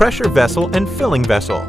pressure vessel and filling vessel.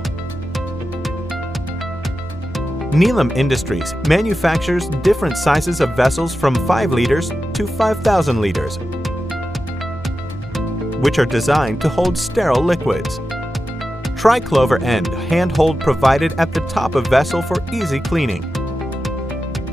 Neelam Industries manufactures different sizes of vessels from 5 liters to 5,000 liters, which are designed to hold sterile liquids. Tri-clover end handhold provided at the top of vessel for easy cleaning.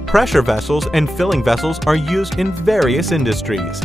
Pressure vessels and filling vessels are used in various industries.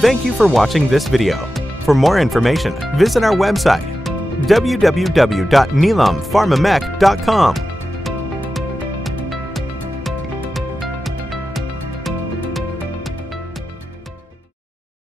Thank you for watching this video. For more information, visit our website www.neelampharmamech.com.